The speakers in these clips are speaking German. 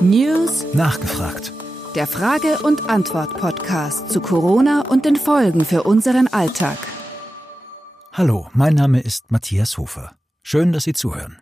News Nachgefragt. Der Frage- und Antwort-Podcast zu Corona und den Folgen für unseren Alltag. Hallo, mein Name ist Matthias Hofer. Schön, dass Sie zuhören.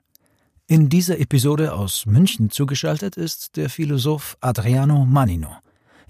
In dieser Episode aus München zugeschaltet ist der Philosoph Adriano Manino.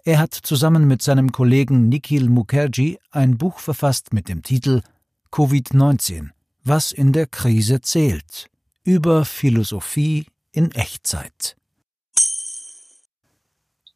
Er hat zusammen mit seinem Kollegen Nikhil Mukherjee ein Buch verfasst mit dem Titel Covid-19 Was in der Krise zählt über Philosophie in Echtzeit.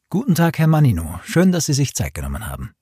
Guten Tag, Herr Manino. Schön, dass Sie sich Zeit genommen haben.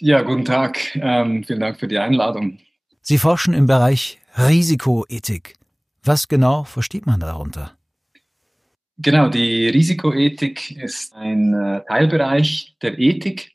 Ja, guten Tag. Ähm, vielen Dank für die Einladung. Sie forschen im Bereich Risikoethik. Was genau versteht man darunter? Genau, die Risikoethik ist ein äh, Teilbereich der Ethik,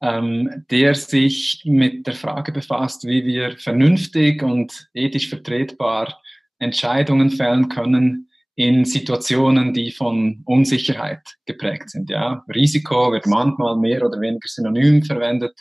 ähm, der sich mit der Frage befasst, wie wir vernünftig und ethisch vertretbar Entscheidungen fällen können, in Situationen, die von Unsicherheit geprägt sind. Ja, Risiko wird manchmal mehr oder weniger synonym verwendet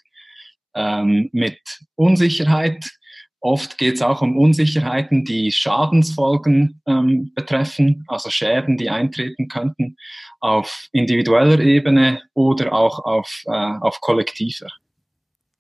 ähm, mit Unsicherheit. Oft geht es auch um Unsicherheiten, die Schadensfolgen ähm, betreffen, also Schäden, die eintreten könnten auf individueller Ebene oder auch auf, äh, auf kollektiver.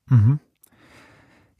Mhm.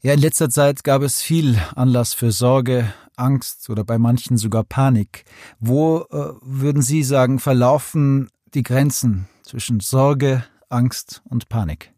Ja, in letzter Zeit gab es viel Anlass für Sorge, Angst oder bei manchen sogar Panik. Wo äh, würden Sie sagen, verlaufen die Grenzen zwischen Sorge, Angst und Panik?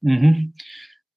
Mhm.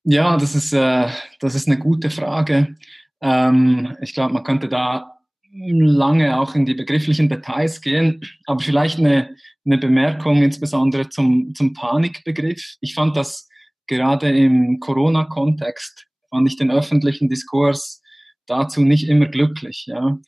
Ja, das ist, äh, das ist eine gute Frage. Ähm, ich glaube, man könnte da lange auch in die begrifflichen Details gehen, aber vielleicht eine, eine Bemerkung insbesondere zum, zum Panikbegriff. Ich fand das gerade im Corona-Kontext fand ich den öffentlichen Diskurs dazu nicht immer glücklich. Ja.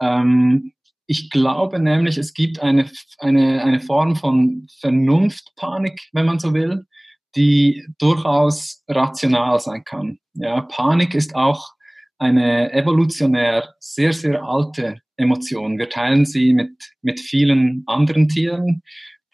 Ähm, ich glaube nämlich, es gibt eine, eine, eine Form von Vernunftpanik, wenn man so will, die durchaus rational sein kann. Ja. Panik ist auch eine evolutionär sehr, sehr alte Emotion. Wir teilen sie mit, mit vielen anderen Tieren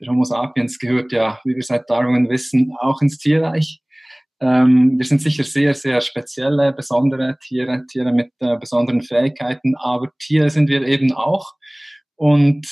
der Homo sapiens gehört ja, wie wir seit Darwin wissen, auch ins Tierreich. Ähm, wir sind sicher sehr, sehr spezielle, besondere Tiere, Tiere mit äh, besonderen Fähigkeiten, aber Tiere sind wir eben auch. Und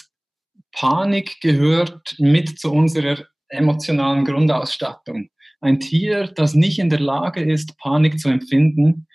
Panik gehört mit zu unserer emotionalen Grundausstattung. Ein Tier, das nicht in der Lage ist, Panik zu empfinden,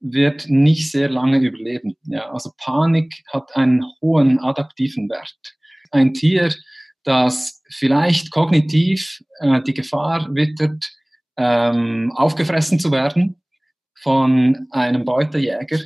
wird nicht sehr lange überleben. Ja, also Panik hat einen hohen adaptiven Wert. Ein Tier, dass vielleicht kognitiv äh, die Gefahr wittert, ähm, aufgefressen zu werden von einem Beutejäger,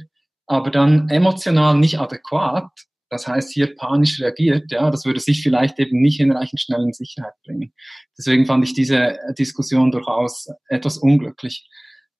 aber dann emotional nicht adäquat, das heißt hier panisch reagiert, ja, das würde sich vielleicht eben nicht hinreichend schnell in Sicherheit bringen. Deswegen fand ich diese Diskussion durchaus etwas unglücklich.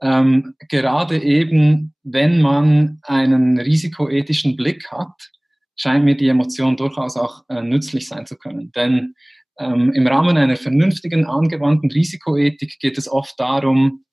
Ähm, gerade eben, wenn man einen risikoethischen Blick hat, scheint mir die Emotion durchaus auch äh, nützlich sein zu können. Denn ähm, im Rahmen einer vernünftigen, angewandten Risikoethik geht es oft darum,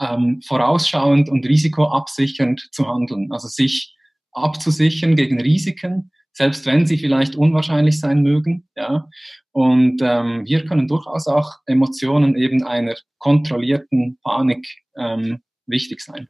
ähm, vorausschauend und risikoabsichernd zu handeln, also sich abzusichern gegen Risiken, selbst wenn sie vielleicht unwahrscheinlich sein mögen. Ja? Und ähm, hier können durchaus auch Emotionen eben einer kontrollierten Panik ähm, wichtig sein.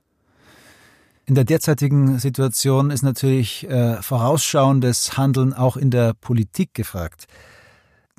In der derzeitigen Situation ist natürlich äh, vorausschauendes Handeln auch in der Politik gefragt.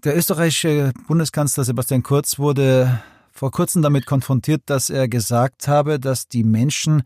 Der österreichische Bundeskanzler Sebastian Kurz wurde vor kurzem damit konfrontiert, dass er gesagt habe, dass die Menschen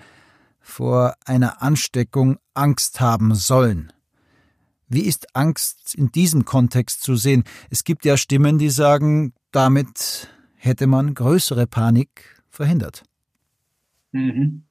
vor einer Ansteckung Angst haben sollen. Wie ist Angst in diesem Kontext zu sehen? Es gibt ja Stimmen, die sagen, damit hätte man größere Panik verhindert. Mhm.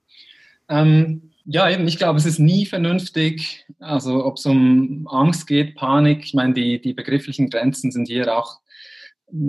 Ähm, ja, eben, ich glaube, es ist nie vernünftig, also ob es um Angst geht, Panik, ich meine, die, die begrifflichen Grenzen sind hier auch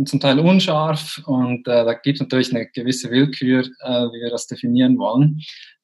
zum Teil unscharf und äh, da gibt es natürlich eine gewisse Willkür, äh, wie wir das definieren wollen.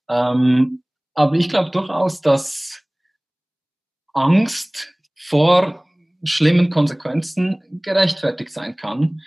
Ähm, aber ich glaube durchaus, dass Angst vor schlimmen Konsequenzen gerechtfertigt sein kann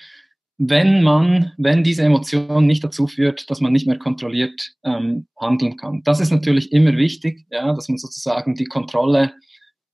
wenn man, wenn diese Emotion nicht dazu führt, dass man nicht mehr kontrolliert ähm, handeln kann. Das ist natürlich immer wichtig, ja, dass man sozusagen die Kontrolle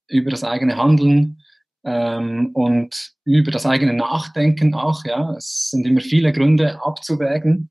über das eigene Handeln ähm, und über das eigene Nachdenken auch, ja, es sind immer viele Gründe abzuwägen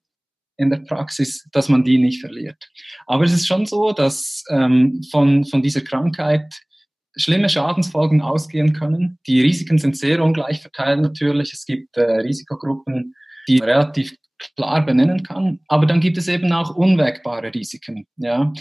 in der Praxis, dass man die nicht verliert. Aber es ist schon so, dass ähm, von, von dieser Krankheit schlimme Schadensfolgen ausgehen können. Die Risiken sind sehr ungleich verteilt natürlich. Es gibt äh, Risikogruppen, die relativ klar benennen kann. Aber dann gibt es eben auch unwägbare Risiken. Ja.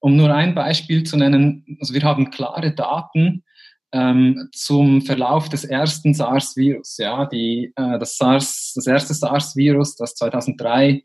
Um nur ein Beispiel zu nennen, also wir haben klare Daten ähm, zum Verlauf des ersten SARS-Virus. Ja, äh, das, SARS, das erste SARS-Virus, das 2003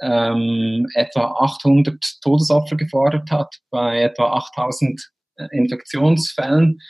ähm, etwa 800 Todesopfer gefordert hat bei etwa 8000 äh, Infektionsfällen.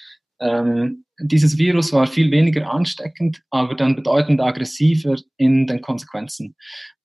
Ähm, dieses Virus war viel weniger ansteckend, aber dann bedeutend aggressiver in den Konsequenzen.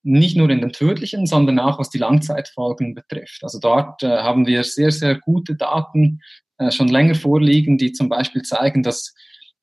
Nicht nur in den tödlichen, sondern auch was die Langzeitfolgen betrifft. Also dort äh, haben wir sehr, sehr gute Daten äh, schon länger vorliegen, die zum Beispiel zeigen, dass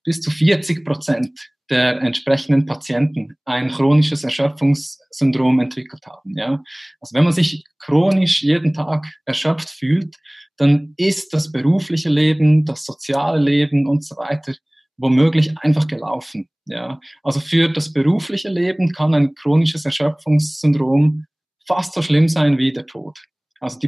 bis zu 40 Prozent der entsprechenden Patienten ein chronisches Erschöpfungssyndrom entwickelt haben. Ja? Also wenn man sich chronisch jeden Tag erschöpft fühlt, dann ist das berufliche Leben, das soziale Leben und so weiter womöglich einfach gelaufen. Ja? Also für das berufliche Leben kann ein chronisches Erschöpfungssyndrom fast so schlimm sein wie der Tod. Also die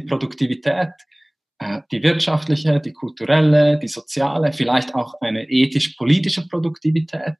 Produktivität, äh, die wirtschaftliche, die kulturelle, die soziale, vielleicht auch eine ethisch-politische Produktivität,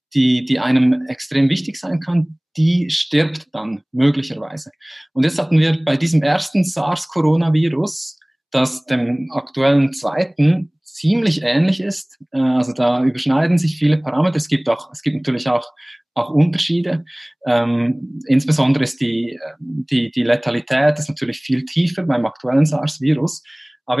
die, die einem extrem wichtig sein kann, die stirbt dann möglicherweise. Und jetzt hatten wir bei diesem ersten SARS-Coronavirus das dem aktuellen zweiten ziemlich ähnlich ist. Äh, also da überschneiden sich viele Parameter. Es gibt auch, es gibt natürlich auch, auch Unterschiede. Ähm, insbesondere ist die, die, die Letalität ist natürlich viel tiefer beim aktuellen SARS-Virus. Aber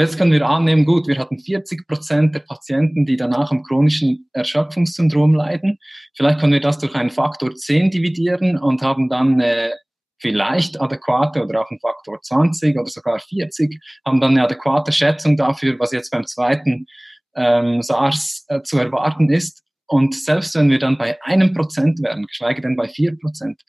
jetzt können wir annehmen, gut, wir hatten 40 Prozent der Patienten, die danach am chronischen Erschöpfungssyndrom leiden. Vielleicht können wir das durch einen Faktor 10 dividieren und haben dann äh, vielleicht adäquate oder auch ein Faktor 20 oder sogar 40, haben dann eine adäquate Schätzung dafür, was jetzt beim zweiten ähm, SARS äh, zu erwarten ist. Und selbst wenn wir dann bei einem Prozent wären, geschweige denn bei vier Prozent,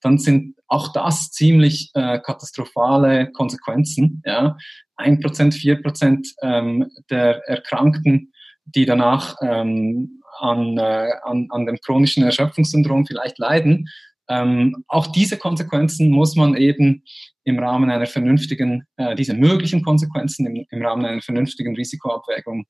dann sind auch das ziemlich äh, katastrophale Konsequenzen. Ja, ein Prozent, vier Prozent ähm, der Erkrankten, die danach ähm, an, äh, an, an dem chronischen Erschöpfungssyndrom vielleicht leiden, ähm, auch diese Konsequenzen muss man eben im Rahmen einer vernünftigen, äh, diese möglichen Konsequenzen im, im, Rahmen einer vernünftigen Risikoabwägung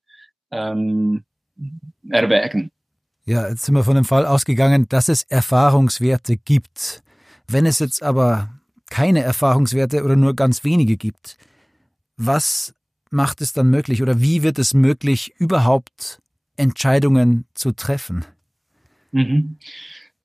ähm, erwägen. Ja, jetzt sind wir von dem Fall ausgegangen, dass es Erfahrungswerte gibt. Wenn es jetzt aber keine Erfahrungswerte oder nur ganz wenige gibt, was macht es dann möglich oder wie wird es möglich, überhaupt Entscheidungen zu treffen? Mhm.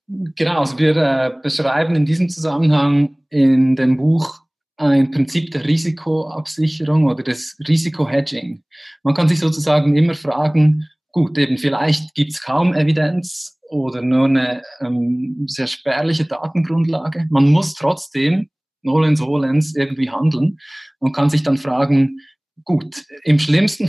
Genau, also wir äh, beschreiben in diesem Zusammenhang in dem Buch ein Prinzip der Risikoabsicherung oder des Risikohedging. Man kann sich sozusagen immer fragen, gut, eben vielleicht gibt es kaum Evidenz oder nur eine ähm, sehr spärliche Datengrundlage. Man muss trotzdem nolens volens irgendwie handeln und kann sich dann fragen, gut, im schlimmsten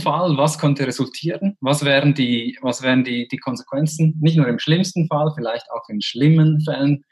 Fall, was könnte resultieren? Was wären die, was wären die, die Konsequenzen? Nicht nur im schlimmsten Fall, vielleicht auch in schlimmen Fällen.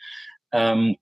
Ähm,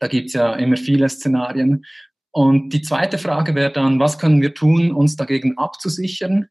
da gibt es ja immer viele Szenarien. Und die zweite Frage wäre dann, was können wir tun, uns dagegen abzusichern?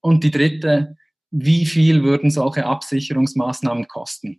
Und die dritte, wie viel würden solche Absicherungsmaßnahmen kosten?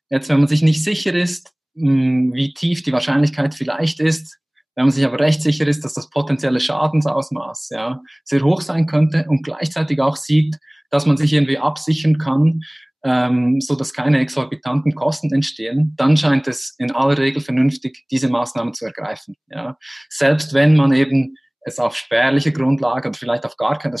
Jetzt, wenn man sich nicht sicher ist, hm, wie tief die Wahrscheinlichkeit vielleicht ist, wenn man sich aber recht sicher ist, dass das potenzielle Schadensausmaß ja, sehr hoch sein könnte und gleichzeitig auch sieht, dass man sich irgendwie absichern kann, ähm, so dass keine exorbitanten Kosten entstehen, dann scheint es in aller Regel vernünftig, diese Maßnahmen zu ergreifen. Ja. Selbst wenn man eben es auf spärliche Grundlage oder vielleicht auf gar keine, das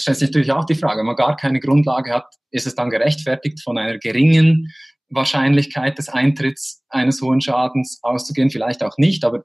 stellt sich natürlich auch die Frage, wenn man gar keine Grundlage hat, ist es dann gerechtfertigt, von einer geringen Wahrscheinlichkeit des Eintritts eines hohen Schadens auszugehen, vielleicht auch nicht, aber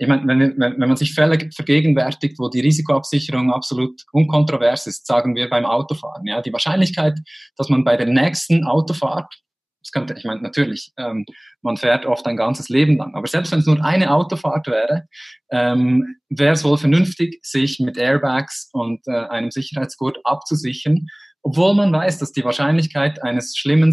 ich meine, wenn, wenn, wenn man sich Fälle vergegenwärtigt, wo die Risikoabsicherung absolut unkontrovers ist, sagen wir beim Autofahren, ja, die Wahrscheinlichkeit, dass man bei der nächsten Autofahrt, das könnte, ich meine, natürlich, ähm, man fährt oft ein ganzes Leben lang, aber selbst wenn es nur eine Autofahrt wäre, ähm, wäre es wohl vernünftig, sich mit Airbags und äh, einem Sicherheitsgurt abzusichern, obwohl man weiß, dass die Wahrscheinlichkeit eines schlimmen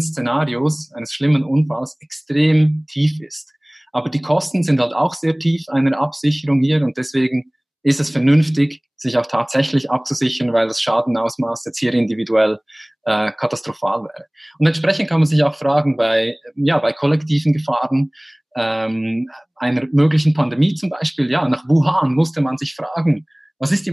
Szenarios, eines schlimmen Unfalls extrem tief ist. Aber die Kosten sind halt auch sehr tief einer Absicherung hier und deswegen ist es vernünftig, sich auch tatsächlich abzusichern, weil das Schadenausmaß jetzt hier individuell äh, katastrophal wäre. Und entsprechend kann man sich auch fragen, bei, ja, bei kollektiven Gefahren, ähm, einer möglichen Pandemie zum Beispiel, ja, nach Wuhan musste man sich fragen, was ist die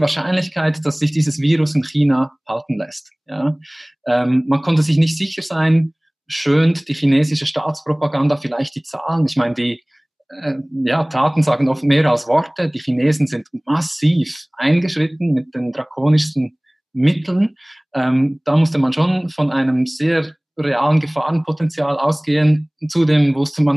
Wahrscheinlichkeit, dass sich dieses Virus in China halten lässt? Ja? Ähm, man konnte sich nicht sicher sein, schönt die chinesische Staatspropaganda vielleicht die Zahlen. Ich meine, die äh, ja, Taten sagen oft mehr als Worte. Die Chinesen sind massiv eingeschritten mit den drakonischsten Mitteln. Ähm, da musste man schon von einem sehr realen Gefahrenpotenzial ausgehen. Zudem wusste man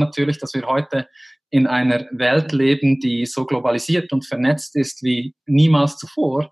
natürlich, dass wir heute in einer Welt leben, die so globalisiert und vernetzt ist wie niemals zuvor.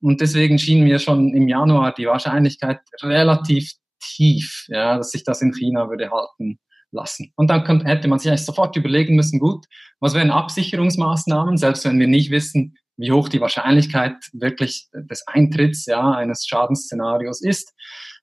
Und deswegen schien mir schon im Januar die Wahrscheinlichkeit relativ tief, ja, dass sich das in China würde halten lassen. Und dann könnte, hätte man sich eigentlich sofort überlegen müssen, gut, was wären Absicherungsmaßnahmen, selbst wenn wir nicht wissen, wie hoch die Wahrscheinlichkeit wirklich des Eintritts ja, eines Schadensszenarios ist.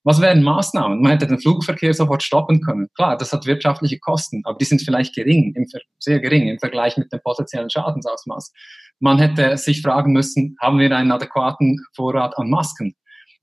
Was wären Maßnahmen? Man hätte den Flugverkehr sofort stoppen können. Klar, das hat wirtschaftliche Kosten, aber die sind vielleicht gering, sehr gering im Vergleich mit dem potenziellen Schadensausmaß. Man hätte sich fragen müssen, haben wir einen adäquaten Vorrat an Masken?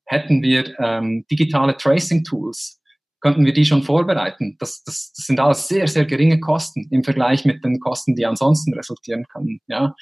Hätten wir ähm, digitale Tracing-Tools? Könnten wir die schon vorbereiten? Das, das, das sind alles sehr, sehr geringe Kosten im Vergleich mit den Kosten, die ansonsten resultieren können. Ja?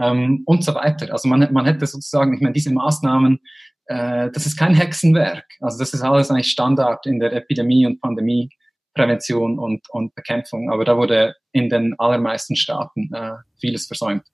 Ähm, und so weiter. Also man, man hätte sozusagen, ich meine, diese Maßnahmen äh, das ist kein Hexenwerk. Also das ist alles eigentlich Standard in der Epidemie- und Pandemieprävention und, und Bekämpfung. Aber da wurde in den allermeisten Staaten äh, vieles versäumt.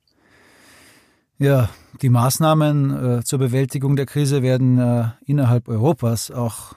Ja, die Maßnahmen äh, zur Bewältigung der Krise werden äh, innerhalb Europas auch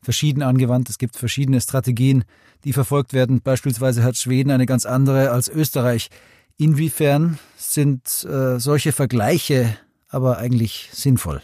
verschieden angewandt. Es gibt verschiedene Strategien, die verfolgt werden. Beispielsweise hat Schweden eine ganz andere als Österreich. Inwiefern sind äh, solche Vergleiche aber eigentlich sinnvoll?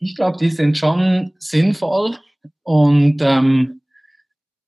Ich glaube, die sind schon sinnvoll und ähm,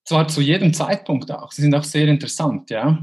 zwar zu jedem Zeitpunkt auch. Sie sind auch sehr interessant, ja.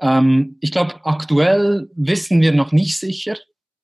Ähm, ich glaube, aktuell wissen wir noch nicht sicher,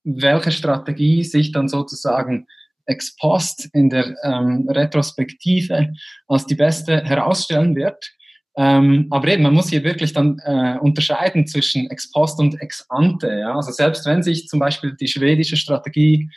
welche Strategie sich dann sozusagen ex post in der ähm, Retrospektive als die beste herausstellen wird. Ähm, aber eben, man muss hier wirklich dann äh, unterscheiden zwischen ex post und ex ante. Ja? Also selbst wenn sich zum Beispiel die schwedische Strategie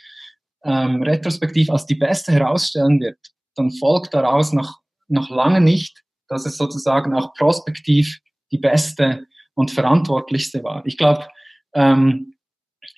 ähm, retrospektiv als die beste herausstellen wird, dann folgt daraus noch, noch lange nicht, dass es sozusagen auch prospektiv die beste und verantwortlichste war. Ich glaube, ähm,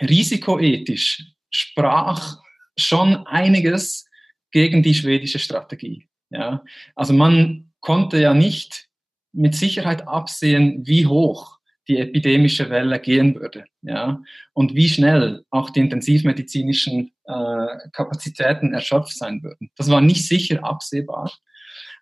risikoethisch sprach schon einiges gegen die schwedische Strategie. Ja? Also man konnte ja nicht mit Sicherheit absehen, wie hoch die epidemische Welle gehen würde. Ja? Und wie schnell auch die intensivmedizinischen äh, Kapazitäten erschöpft sein würden. Das war nicht sicher absehbar.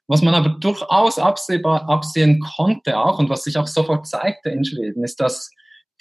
Was man aber durchaus absehbar absehen konnte auch und was sich auch sofort zeigte in Schweden, ist, dass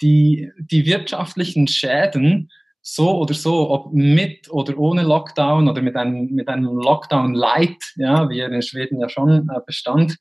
die, die wirtschaftlichen Schäden so oder so, ob mit oder ohne Lockdown oder mit einem, mit einem Lockdown Light, ja, wie er in Schweden ja schon äh, bestand,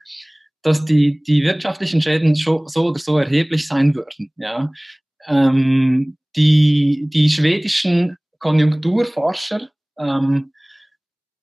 dass die, die wirtschaftlichen Schäden so oder so erheblich sein würden. Ja. Ähm, die, die schwedischen Konjunkturforscher ähm,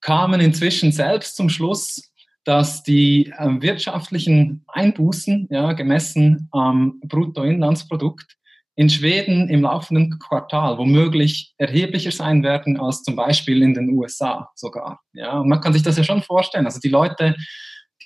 kamen inzwischen selbst zum Schluss, dass die ähm, wirtschaftlichen Einbußen, ja, gemessen am Bruttoinlandsprodukt, in Schweden im laufenden Quartal womöglich erheblicher sein werden als zum Beispiel in den USA sogar. Ja, und man kann sich das ja schon vorstellen. Also die Leute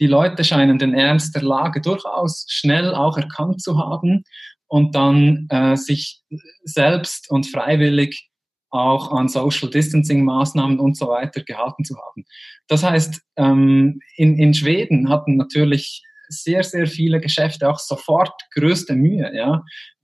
die Leute scheinen den Ernst der Lage durchaus schnell auch erkannt zu haben und dann äh, sich selbst und freiwillig auch an Social Distancing Maßnahmen und so weiter gehalten zu haben. Das heißt, ähm, in, in Schweden hatten natürlich sehr, sehr viele Geschäfte auch sofort größte Mühe. Ja?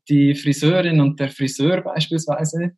Die Friseurin und der Friseur beispielsweise,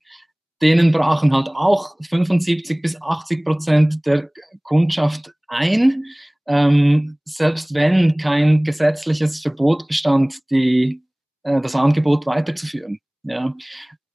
denen brachen halt auch 75 bis 80 Prozent der Kundschaft ein ähm, selbst wenn kein gesetzliches Verbot bestand, die, äh, das Angebot weiterzuführen. Ja.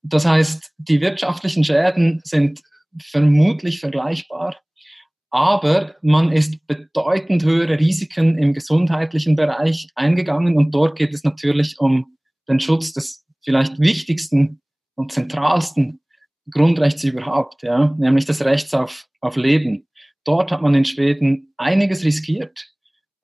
Das heißt, die wirtschaftlichen Schäden sind vermutlich vergleichbar, aber man ist bedeutend höhere Risiken im gesundheitlichen Bereich eingegangen und dort geht es natürlich um den Schutz des vielleicht wichtigsten und zentralsten Grundrechts überhaupt, ja, nämlich des Rechts auf, auf Leben. Dort hat man in Schweden einiges riskiert.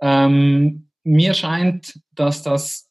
Ähm, mir scheint, dass das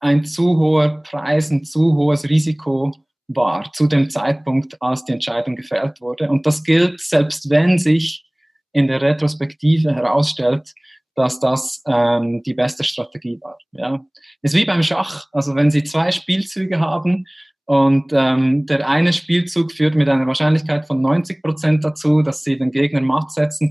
ein zu hoher Preis, ein zu hohes Risiko war zu dem Zeitpunkt, als die Entscheidung gefällt wurde. Und das gilt, selbst wenn sich in der Retrospektive herausstellt, dass das ähm, die beste Strategie war. Ja. Ist wie beim Schach. Also wenn Sie zwei Spielzüge haben Und ähm, der eine Spielzug führt mit einer Wahrscheinlichkeit von 90 Prozent dazu, dass sie den Gegner matt setzen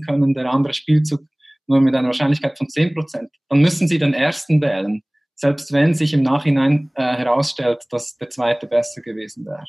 können, der andere Spielzug nur mit einer Wahrscheinlichkeit von 10 Prozent. Dann müssen sie den ersten wählen, selbst wenn sich im Nachhinein äh, herausstellt, dass der zweite besser gewesen wäre.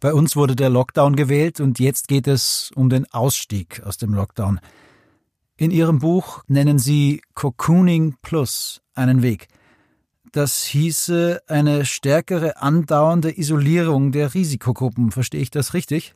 Bei uns wurde der Lockdown gewählt und jetzt geht es um den Ausstieg aus dem Lockdown. In Ihrem Buch nennen Sie Cocooning Plus einen Weg. Das hieße eine stärkere andauernde Isolierung der Risikogruppen. Verstehe ich das richtig?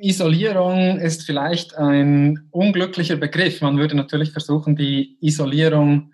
Isolierung ist vielleicht ein unglücklicher Begriff. Man würde natürlich versuchen, die Isolierung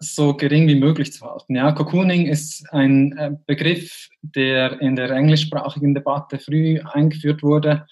so gering wie möglich zu halten. Ja, Cocooning ist ein äh, Begriff, der in der englischsprachigen Debatte früh eingeführt wurde.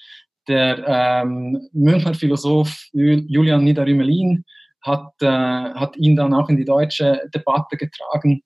Der ähm, Münchner Philosoph Julian Niederrümelin hat, äh, hat ihn dann auch in die deutsche Debatte getragen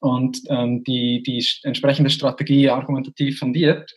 und ähm, die, die entsprechende Strategie argumentativ fundiert.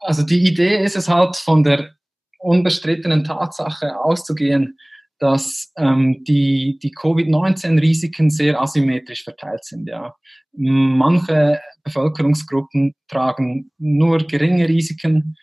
Also die Idee ist es halt von der unbestrittenen Tatsache auszugehen, dass ähm, die, die Covid-19-Risiken sehr asymmetrisch verteilt sind. Ja. Manche Bevölkerungsgruppen tragen nur geringe Risiken,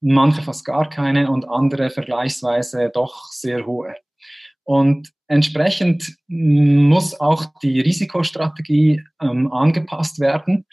manche fast gar keine und andere vergleichsweise doch sehr hohe. Und entsprechend muss auch die Risikostrategie ähm, angepasst werden.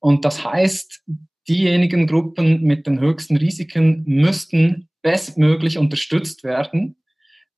Und das heißt, diejenigen Gruppen mit den höchsten Risiken müssten bestmöglich unterstützt werden,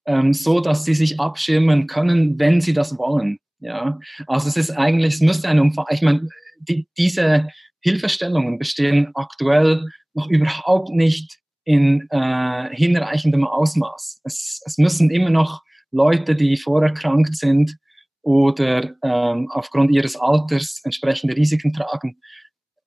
ähm, so dass sie sich abschirmen können, wenn sie das wollen. Ja, also es ist eigentlich, es müsste eine Umfang, ich meine, die, diese Hilfestellungen bestehen aktuell noch überhaupt nicht in äh, hinreichendem Ausmaß. Es, es müssen immer noch Leute, die vorerkrankt sind oder ähm, aufgrund ihres Alters entsprechende Risiken tragen,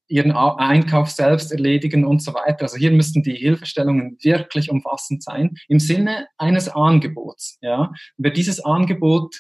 ihren Einkauf selbst erledigen und so weiter. Also hier müssten die Hilfestellungen wirklich umfassend sein im Sinne eines Angebots. Ja, wer dieses Angebot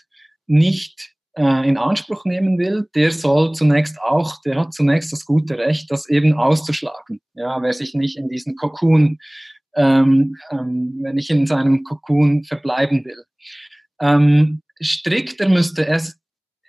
nicht äh, in Anspruch nehmen will, der soll zunächst auch, der hat zunächst das gute Recht, das eben auszuschlagen. Ja, wer sich nicht in diesen Kokon ähm, ähm, wenn ich in seinem Kokon verbleiben will. Ähm, strikter müsste es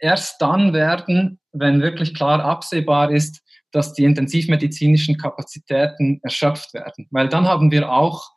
erst dann werden, wenn wirklich klar absehbar ist, dass die intensivmedizinischen Kapazitäten erschöpft werden. Weil dann haben wir auch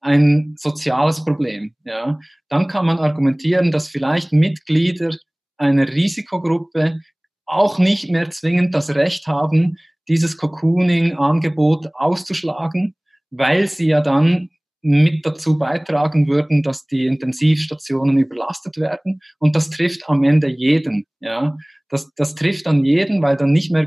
ein soziales Problem. Ja. Dann kann man argumentieren, dass vielleicht Mitglieder einer Risikogruppe auch nicht mehr zwingend das Recht haben, dieses Cocooning-Angebot auszuschlagen, weil sie ja dann mit dazu beitragen würden, dass die Intensivstationen überlastet werden. Und das trifft am Ende jeden. Ja. Das, das trifft dann jeden, weil dann nicht mehr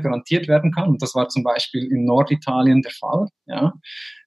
garantiert werden kann. Und das war zum Beispiel in Norditalien der Fall. Ja.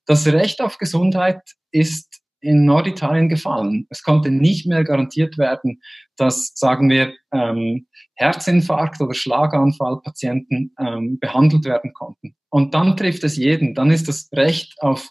Das Recht auf Gesundheit ist in Norditalien gefallen. Es konnte nicht mehr garantiert werden, dass, sagen wir, ähm, Herzinfarkt oder Schlaganfallpatienten ähm, behandelt werden konnten. Und dann trifft es jeden. Dann ist das Recht auf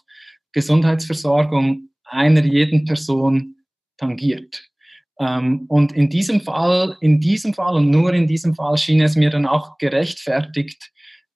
Gesundheitsversorgung einer jeden Person tangiert. Ähm, und in diesem Fall, in diesem Fall und nur in diesem Fall schien es mir dann auch gerechtfertigt,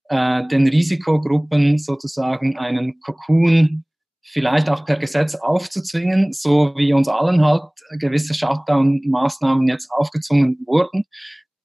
äh, den Risikogruppen sozusagen einen Cocoon vielleicht auch per Gesetz aufzuzwingen, so wie uns allen halt gewisse Shutdown-Maßnahmen jetzt aufgezwungen wurden.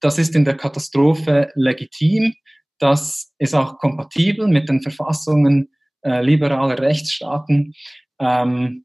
Das ist in der Katastrophe legitim. Das ist auch kompatibel mit den Verfassungen äh, liberaler Rechtsstaaten. Ähm,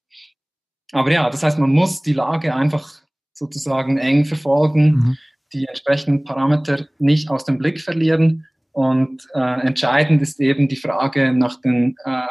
aber ja, das heißt, man muss die Lage einfach sozusagen eng verfolgen, mhm. die entsprechenden Parameter nicht aus dem Blick verlieren und äh, entscheidend ist eben die Frage nach den, äh,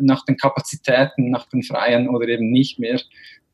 nach den Kapazitäten, nach den freien oder eben nicht mehr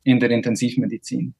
in der Intensivmedizin.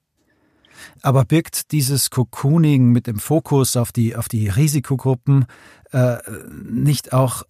Aber birgt dieses Cocooning mit dem Fokus auf die, auf die Risikogruppen äh, nicht auch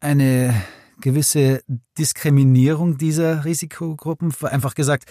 eine gewisse Diskriminierung dieser Risikogruppen? Einfach gesagt,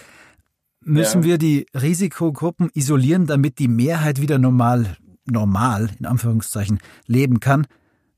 müssen ja. wir die Risikogruppen isolieren, damit die Mehrheit wieder normal, normal, in Anführungszeichen, leben kann?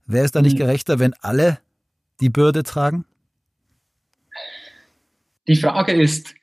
Wäre es da nicht hm. gerechter, wenn alle die Bürde tragen? Die Frage ist,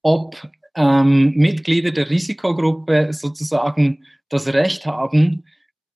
ob ähm, Mitglieder der Risikogruppe sozusagen das Recht haben,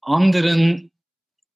anderen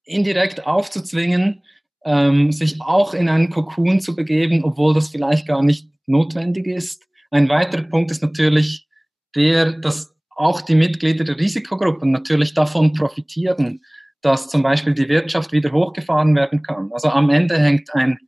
indirekt aufzuzwingen, ähm, sich auch in einen Kokon zu begeben, obwohl das vielleicht gar nicht notwendig ist. Ein weiterer Punkt ist natürlich der, dass auch die Mitglieder der Risikogruppen natürlich davon profitieren, dass zum Beispiel die Wirtschaft wieder hochgefahren werden kann. Also am Ende hängt ein,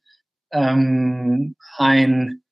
ähm, ein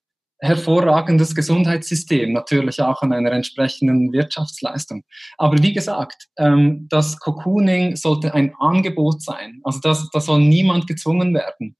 hervorragendes Gesundheitssystem, natürlich auch an einer entsprechenden Wirtschaftsleistung. Aber wie gesagt, ähm, das Cocooning sollte ein Angebot sein. Also das, das soll niemand gezwungen werden.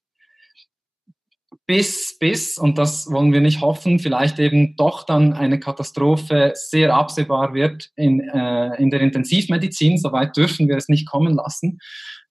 Bis, bis, und das wollen wir nicht hoffen, vielleicht eben doch dann eine Katastrophe sehr absehbar wird in, äh, in der Intensivmedizin. Soweit dürfen wir es nicht kommen lassen.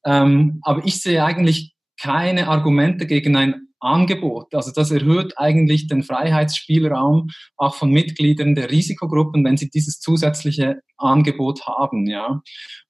Ähm, aber ich sehe eigentlich keine Argumente gegen ein Angebot. Also das erhöht eigentlich den Freiheitsspielraum auch von Mitgliedern der Risikogruppen, wenn sie dieses zusätzliche Angebot haben. Ja.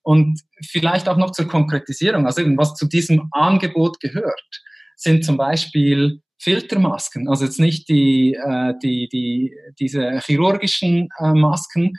Und vielleicht auch noch zur Konkretisierung, also was zu diesem Angebot gehört, sind zum Beispiel Filtermasken, also jetzt nicht die, äh, die, die, diese chirurgischen äh, Masken,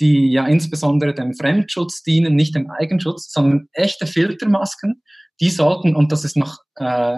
die ja insbesondere dem Fremdschutz dienen, nicht dem Eigenschutz, sondern echte Filtermasken, die sollten, und das ist noch, äh,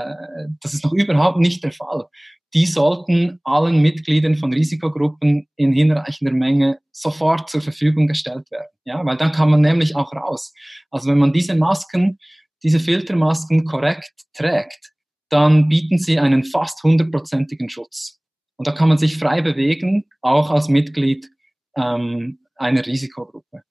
das ist noch überhaupt nicht der Fall, die sollten allen Mitgliedern von Risikogruppen in hinreichender Menge sofort zur Verfügung gestellt werden. Ja, weil dann kann man nämlich auch raus. Also wenn man diese Masken, diese Filtermasken korrekt trägt, dann bieten sie einen fast hundertprozentigen Schutz. Und da kann man sich frei bewegen, auch als Mitglied ähm, einer Risikogruppe.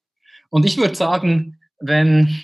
Und ich würde sagen, wenn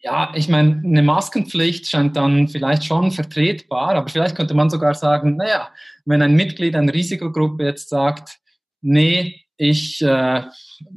ja, ich meine, eine Maskenpflicht scheint dann vielleicht schon vertretbar, aber vielleicht könnte man sogar sagen, naja, wenn ein Mitglied einer Risikogruppe jetzt sagt, nee, ich, äh,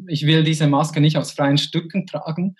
ich will diese Maske nicht aus freien Stücken tragen,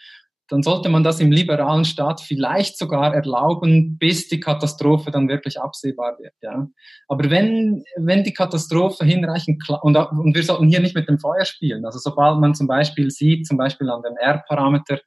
dann sollte man das im liberalen Staat vielleicht sogar erlauben, bis die Katastrophe dann wirklich absehbar wird. Ja. Aber wenn, wenn die Katastrophe hinreichend klar, und, und wir sollten hier nicht mit dem Feuer spielen, also sobald man zum Beispiel sieht, zum Beispiel an dem R-Parameter,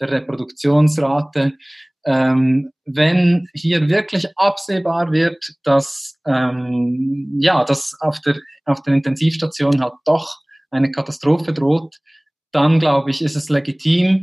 der Reproduktionsrate. Ähm, wenn hier wirklich absehbar wird, dass, ähm, ja, dass auf der, auf der Intensivstation halt doch eine Katastrophe droht, dann glaube ich, ist es legitim,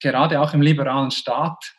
gerade auch im liberalen Staat,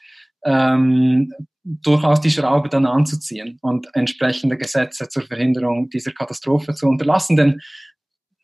ähm, durchaus die Schraube dann anzuziehen und entsprechende Gesetze zur Verhinderung dieser Katastrophe zu unterlassen. Denn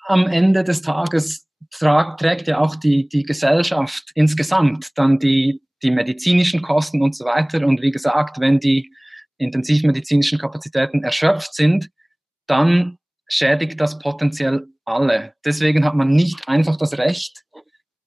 am Ende des Tages trägt ja auch die, die Gesellschaft insgesamt dann die, die medizinischen Kosten und so weiter. Und wie gesagt, wenn die intensivmedizinischen Kapazitäten erschöpft sind, dann schädigt das potenziell alle. Deswegen hat man nicht einfach das Recht,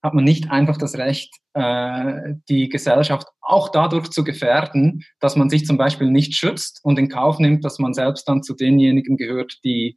hat man nicht einfach das Recht, äh, die Gesellschaft auch dadurch zu gefährden, dass man sich zum Beispiel nicht schützt und in Kauf nimmt, dass man selbst dann zu denjenigen gehört, die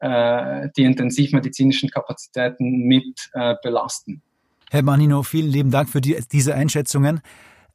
äh, die intensivmedizinischen Kapazitäten mit äh, belasten. Herr Manino, vielen lieben Dank für die, diese Einschätzungen.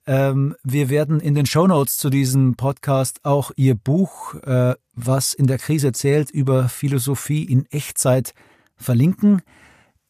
Ähm, wir werden in den Shownotes zu diesem Podcast auch Ihr Buch, äh, was in der Krise zählt, über Philosophie in Echtzeit verlinken.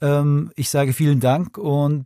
Ähm, ich sage vielen Dank und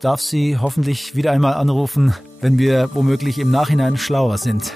darf Sie hoffentlich wieder einmal anrufen, wenn wir womöglich im Nachhinein schlauer sind.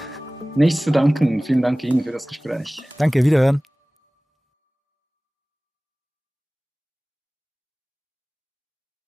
Nichts zu danken. Vielen Dank Ihnen für das Gespräch. Danke, wiederhören.